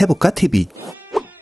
해볼까 TV.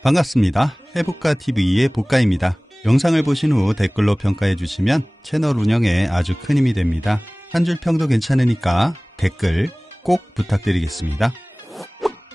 반갑습니다. 해볼까 TV의 복가입니다. 영상을 보신 후 댓글로 평가해 주시면 채널 운영에 아주 큰 힘이 됩니다. 한 줄 평도 괜찮으니까 댓글 꼭 부탁드리겠습니다.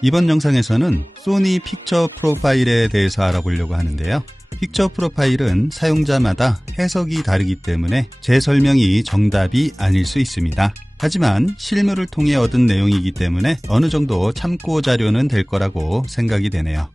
이번 영상에서는 소니 픽처 프로파일에 대해서 알아보려고 하는데요. 픽처 프로파일은 사용자마다 해석이 다르기 때문에 제 설명이 정답이 아닐 수 있습니다. 하지만 실물을 통해 얻은 내용이기 때문에 어느 정도 참고 자료는 될 거라고 생각이 되네요.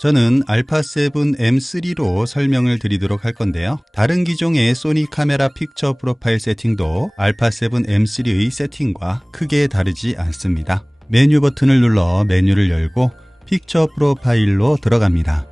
저는 알파7 M3로 설명을 드리도록 할 건데요. 다른 기종의 소니 카메라 픽처 프로파일 세팅도 알파7 M3의 세팅과 크게 다르지 않습니다. 메뉴 버튼을 눌러 메뉴를 열고 픽처 프로파일로 들어갑니다.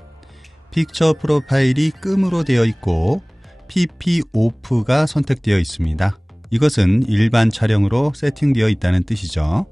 픽처 프로파일이 끔으로 되어 있고 PP 오프가 선택되어 있습니다. 이것은 일반 촬영으로 세팅되어 있다는 뜻이죠.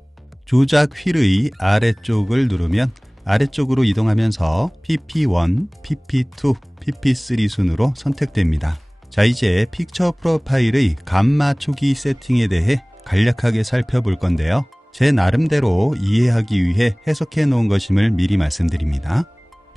조작 휠의 아래쪽을 누르면 아래쪽으로 이동하면서 PP1, PP2, PP3 순으로 선택됩니다. 자, 이제 픽처 프로파일의 감마 초기 세팅에 대해 간략하게 살펴볼 건데요. 제 나름대로 이해하기 위해 해석해 놓은 것임을 미리 말씀드립니다.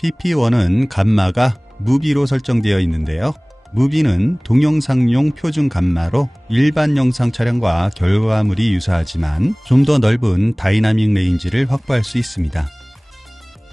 PP1은 감마가 무비로 설정되어 있는데요. 무비는 동영상용 표준 감마로 일반 영상 촬영과 결과물이 유사하지만 좀 더 넓은 다이나믹 레인지를 확보할 수 있습니다.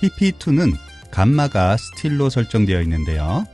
PP2는 감마가 스틸로 설정되어 있는데요.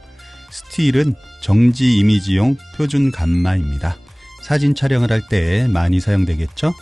스틸은 정지 이미지용 표준 감마입니다. 사진 촬영을 할 때 많이 사용되겠죠?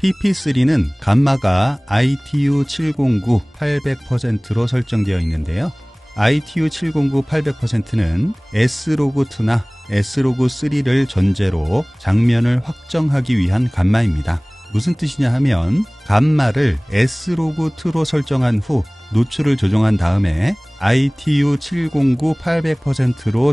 PP3는 감마가 ITU 709 800%로 설정되어 있는데요. ITU 709 800%는 S로그2나 S로그3를 전제로 장면을 확정하기 위한 감마입니다. 무슨 뜻이냐 하면 감마를 S로그2로 설정한 후 노출을 조정한 다음에 ITU 709 800%로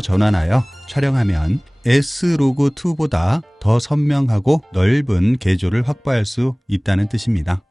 전환하여 촬영하면 S로그2보다 더 선명하고 넓은 개조를 확보할 수 있다는 뜻입니다.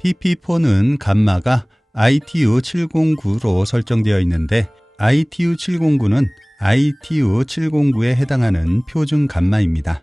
PP4는 감마가 ITU 709로 설정되어 있는데 ITU 709는 ITU 709에 해당하는 표준 감마입니다.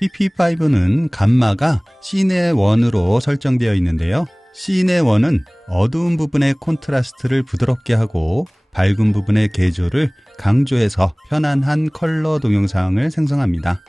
PP5는 감마가 시내 1으로 설정되어 있는데요. 시내 1은 어두운 부분의 콘트라스트를 부드럽게 하고 밝은 부분의 개조를 강조해서 편안한 컬러 동영상을 생성합니다.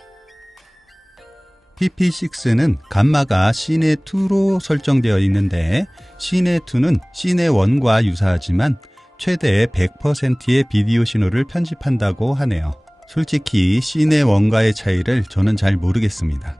PP6는 감마가 시내 2로 설정되어 있는데 시내 2는 시내 1과 유사하지만 최대 100%의 비디오 신호를 편집한다고 하네요. 솔직히 시내 1과의 차이를 저는 잘 모르겠습니다.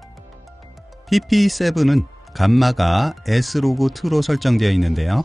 PP7은 감마가 S로그2로 설정되어 있는데요.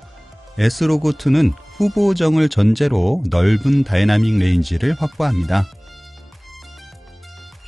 S로그2는 후보정을 전제로 넓은 다이나믹 레인지를 확보합니다.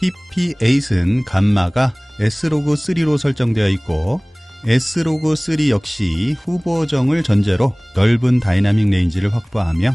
PP8은 감마가 S로그3로 설정되어 있고 S로그3 역시 후보정을 전제로 넓은 다이나믹 레인지를 확보하며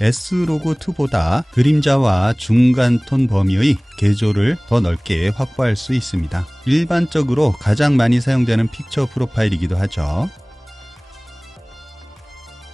S로그2보다 그림자와 중간톤 범위의 개조를 더 넓게 확보할 수 있습니다. 일반적으로 가장 많이 사용되는 픽처 프로파일이기도 하죠.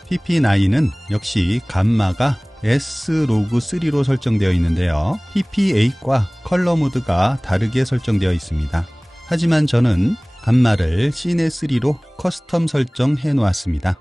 PP9은 역시 감마가 S로그3로 설정되어 있는데요. PP8과 컬러 모드가 다르게 설정되어 있습니다. 하지만 저는 감마를 시네3로 커스텀 설정해 놓았습니다.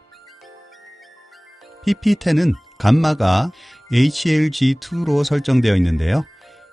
PP10은 감마가 HLG2로 설정되어 있는데요.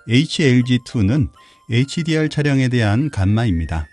HLG2는 HDR 촬영에 대한 감마입니다.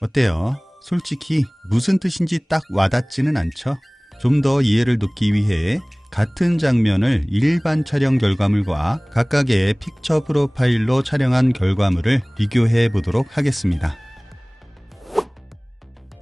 어때요? 솔직히 무슨 뜻인지 딱 와닿지는 않죠? 좀 더 이해를 돕기 위해 같은 장면을 일반 촬영 결과물과 각각의 픽처 프로파일로 촬영한 결과물을 비교해 보도록 하겠습니다.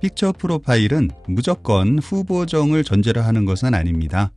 픽처 프로파일은 무조건 후보정을 전제로 하는 것은 아닙니다.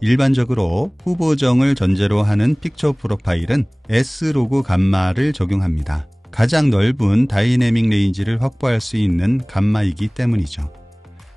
일반적으로 후보정을 전제로 하는 픽처 프로파일은 S로그 감마를 적용합니다. 가장 넓은 다이내믹 레인지를 확보할 수 있는 감마이기 때문이죠.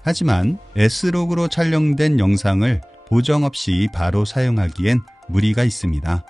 하지만 S로그로 촬영된 영상을 보정 없이 바로 사용하기엔 무리가 있습니다.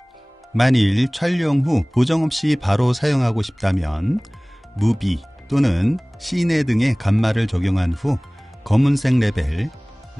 만일 촬영 후 보정 없이 바로 사용하고 싶다면 무비 또는 시네 등의 감마를 적용한 후 검은색 레벨,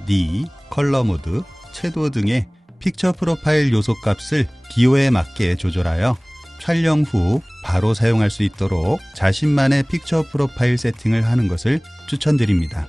D, 컬러 모드, 채도 등의 픽처 프로파일 요소 값을 기호에 맞게 조절하여 촬영 후 바로 사용할 수 있도록 자신만의 픽처 프로파일 세팅을 하는 것을 추천드립니다.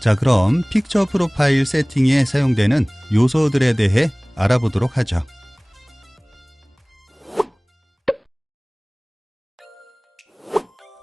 자, 그럼 픽처 프로파일 세팅에 사용되는 요소들에 대해 알아보도록 하죠.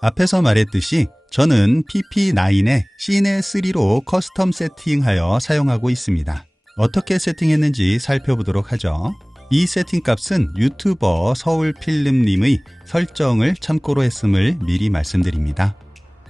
앞에서 말했듯이 저는 PP9에 시네3로 커스텀 세팅하여 사용하고 있습니다. 어떻게 세팅했는지 살펴보도록 하죠. 이 세팅 값은 유튜버 서울필름님의 설정을 참고로 했음을 미리 말씀드립니다.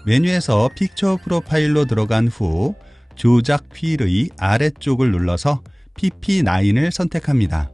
메뉴에서 픽처 프로파일로 들어간 후 조작 휠의 아래쪽을 눌러서 PP9을 선택합니다.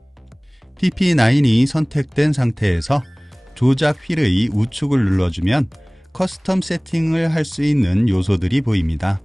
PP9이 선택된 상태에서 조작 휠의 우측을 눌러주면 커스텀 세팅을 할 수 있는 요소들이 보입니다.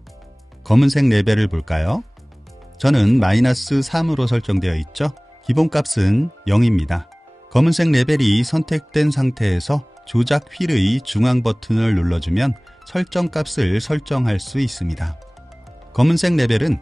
검은색 레벨을 볼까요? 저는 마이너스 3으로 설정되어 있죠. 기본값은 0입니다. 검은색 레벨이 선택된 상태에서 조작 휠의 중앙 버튼을 눌러주면 설정 값을 설정할 수 있습니다. 검은색 레벨은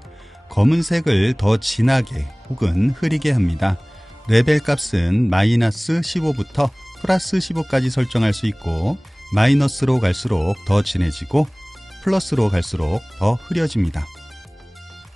검은색을 더 진하게 혹은 흐리게 합니다. 레벨 값은 마이너스 15부터 플러스 15까지 설정할 수 있고 마이너스로 갈수록 더 진해지고 플러스로 갈수록 더 흐려집니다.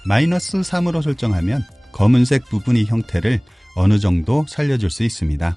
마이너스 3으로 설정하면 검은색 부분의 형태를 어느 정도 살려줄 수 있습니다.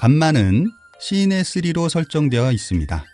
감마는 시인의 3로 설정되어 있습니다.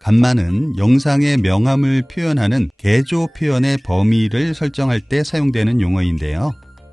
감마는 영상의 명암을 표현하는 개조 표현의 범위를 설정할 때 사용되는 용어인데요.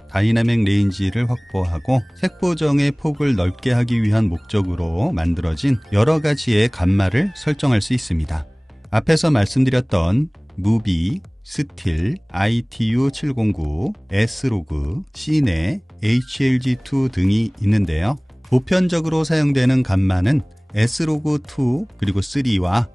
다이나믹 레인지를 확보하고 색 보정의 폭을 넓게 하기 위한 목적으로 만들어진 여러 가지의 감마를 설정할 수 있습니다. 앞에서 말씀드렸던 무비, 스틸, ITU709, S로그, 시네, HLG2 등이 있는데요. 보편적으로 사용되는 감마는 S로그2 그리고 3와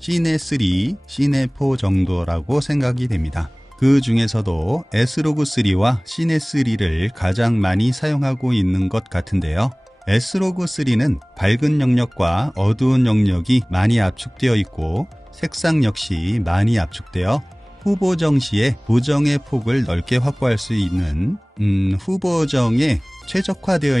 시네3, 시네4 정도라고 생각이 됩니다. 그 중에서도 S로그3와 시네3를 가장 많이 사용하고 있는 것 같은데요. S로그3는 밝은 영역과 어두운 영역이 많이 압축되어 있고 색상 역시 많이 압축되어 후보정 시에 보정의 폭을 넓게 확보할 수 있는 음, 후보정에 최적화되어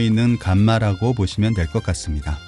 있는 감마라고 보시면 될 것 같습니다.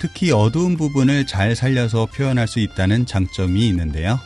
특히 어두운 부분을 잘 살려서 표현할 수 있다는 장점이 있는데요.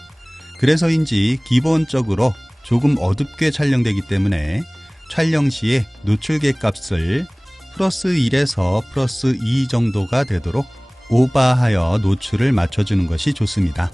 그래서인지 기본적으로 조금 어둡게 촬영되기 때문에 촬영 시에 노출계 값을 플러스 1에서 플러스 2 정도가 되도록 오버하여 노출을 맞춰주는 것이 좋습니다.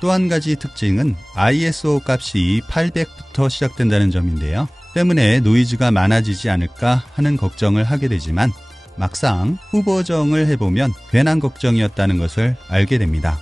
또 한 가지 특징은 ISO 값이 800부터 시작된다는 점인데요. 때문에 노이즈가 많아지지 않을까 하는 걱정을 하게 되지만 막상 후보정을 해보면 괜한 걱정이었다는 것을 알게 됩니다.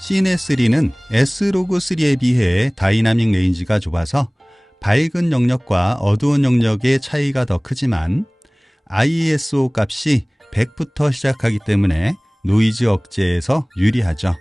시네3는 S로그3에 비해 다이나믹 레인지가 좁아서 밝은 영역과 어두운 영역의 차이가 더 크지만 ISO 값이 100부터 시작하기 때문에 노이즈 억제에서 유리하죠.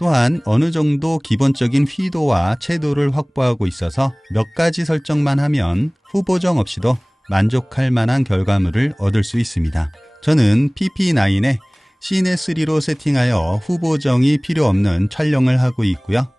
또한 어느 정도 기본적인 휘도와 채도를 확보하고 있어서 몇 가지 설정만 하면 후보정 없이도 만족할 만한 결과물을 얻을 수 있습니다. 저는 PP9에 시네3로 세팅하여 후보정이 필요 없는 촬영을 하고 있고요.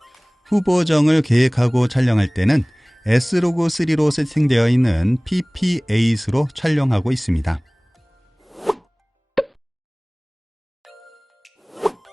후보정을 계획하고 촬영할 때는 S로그3로 세팅되어 있는 PP8으로 촬영하고 있습니다.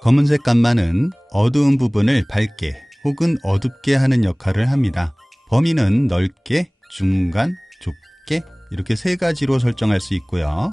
검은색 감마는 어두운 부분을 밝게 혹은 어둡게 하는 역할을 합니다. 범위는 넓게, 중간, 좁게 이렇게 세 가지로 설정할 수 있고요.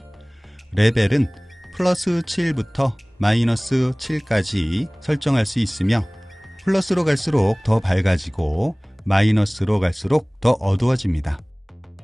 레벨은 플러스 7부터 마이너스 7까지 설정할 수 있으며 플러스로 갈수록 더 밝아지고 마이너스로 갈수록 더 어두워집니다.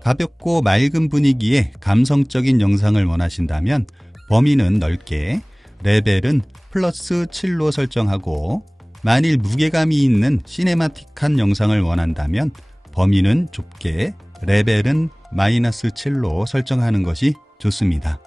가볍고 맑은 분위기에 감성적인 영상을 원하신다면 범위는 넓게, 레벨은 플러스 7로 설정하고 만일 무게감이 있는 시네마틱한 영상을 원한다면 범위는 좁게, 레벨은 마이너스 7로 설정하는 것이 좋습니다.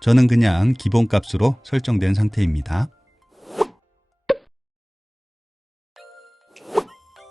저는 그냥 기본값으로 설정된 상태입니다.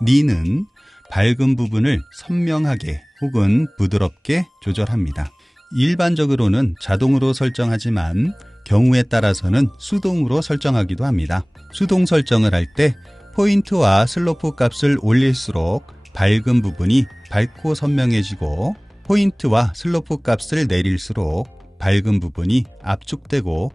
니는 밝은 부분을 선명하게 혹은 부드럽게 조절합니다. 일반적으로는 자동으로 설정하지만 경우에 따라서는 수동으로 설정하기도 합니다. 수동 설정을 할 때 포인트와 슬로프 값을 올릴수록 밝은 부분이 밝고 선명해지고 포인트와 슬로프 값을 내릴수록 밝은 부분이 압축되고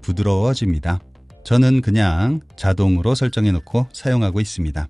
부드러워집니다. 저는 그냥 자동으로 설정해 놓고 사용하고 있습니다.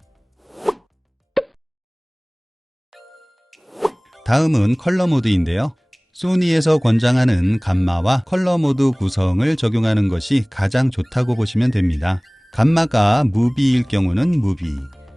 다음은 컬러 모드인데요. 소니에서 권장하는 감마와 컬러 모드 구성을 적용하는 것이 가장 좋다고 보시면 됩니다. 감마가 무비일 경우는 무비,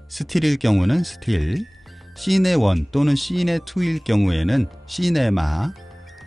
스틸일 경우는 스틸, 시네 1 또는 시네 2일 경우에는 시네마,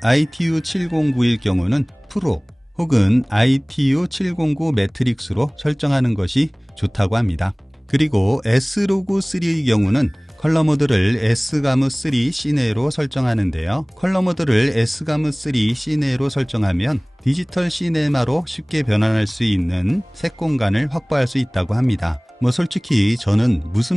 ITU 709일 경우는 프로 혹은 ITU 709 매트릭스로 설정하는 것이 좋다고 합니다. 그리고 S로그 3의 경우는 컬러 모드를 S가무 3 시네로 설정하는데요. 컬러 모드를 S가무 3 시네로 설정하면 디지털 시네마로 쉽게 변환할 수 있는 색 공간을 확보할 수 있다고 합니다. 뭐 솔직히 저는 무슨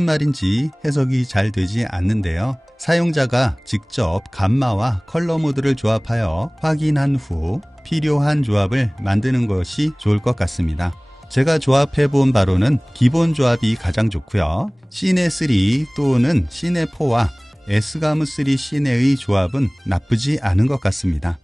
말인지 해석이 잘 되지 않는데요. 사용자가 직접 감마와 컬러 모드를 조합하여 확인한 후 필요한 조합을 만드는 것이 좋을 것 같습니다. 제가 조합해 본 바로는 기본 조합이 가장 좋고요. 시네 3 또는 시네 4와 S가무 3 시네의 조합은 나쁘지 않은 것 같습니다.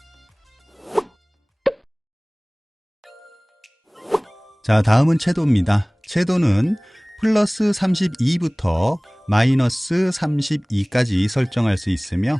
자, 다음은 채도입니다. 채도는 플러스 32부터 마이너스 32까지 설정할 수 있으며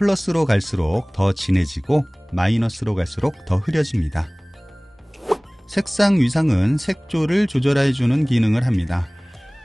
플러스로 갈수록 더 진해지고 마이너스로 갈수록 더 흐려집니다. 색상 위상은 색조를 조절해주는 기능을 합니다.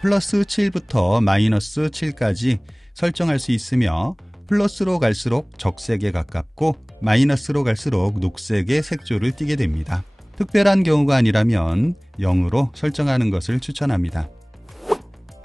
플러스 7부터 마이너스 7까지 설정할 수 있으며 플러스로 갈수록 적색에 가깝고 마이너스로 갈수록 녹색의 색조를 띠게 됩니다. 특별한 경우가 아니라면 0으로 설정하는 것을 추천합니다.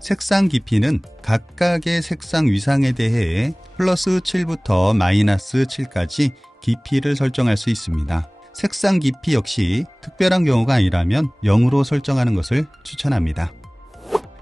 색상 깊이는 각각의 색상 위상에 대해 플러스 7부터 마이너스 7까지 깊이를 설정할 수 있습니다. 색상 깊이 역시 특별한 경우가 아니라면 0으로 설정하는 것을 추천합니다.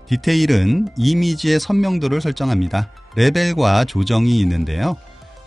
디테일은 이미지의 선명도를 설정합니다. 레벨과 조정이 있는데요.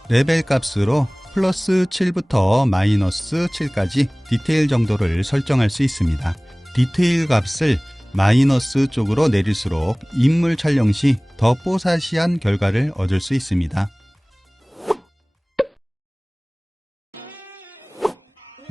레벨 값으로 플러스 7부터 마이너스 7까지 디테일 정도를 설정할 수 있습니다. 디테일 값을 마이너스 쪽으로 내릴수록 인물 촬영 시 더 뽀사시한 결과를 얻을 수 있습니다.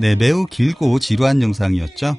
네, 매우 길고 지루한 영상이었죠.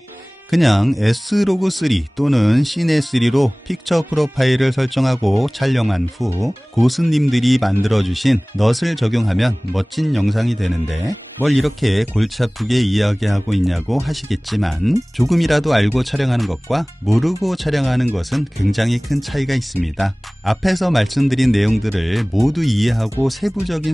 그냥 S로그3 또는 시네3로 픽처 프로파일을 설정하고 촬영한 후 고수님들이 만들어주신 넛을 적용하면 멋진 영상이 되는데 뭘 이렇게 골치 아프게 이야기하고 있냐고 하시겠지만 조금이라도 알고 촬영하는 것과 모르고 촬영하는 것은 굉장히 큰 차이가 있습니다. 앞에서 말씀드린 내용들을 모두 이해하고 세부적인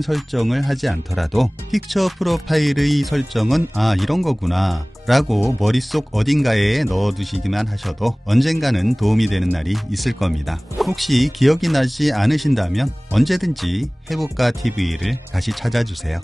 설정을 하지 않더라도 픽처 프로파일의 설정은 아 이런 거구나 라고 머릿속 어딘가에 넣어두시기만 하셔도 언젠가는 도움이 되는 날이 있을 겁니다. 혹시 기억이 나지 않으신다면 언제든지 해볼까 TV를 다시 찾아주세요.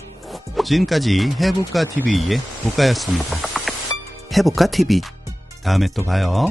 지금까지 해볼까 TV의 복가였습니다. 해볼까 TV 다음에 또 봐요.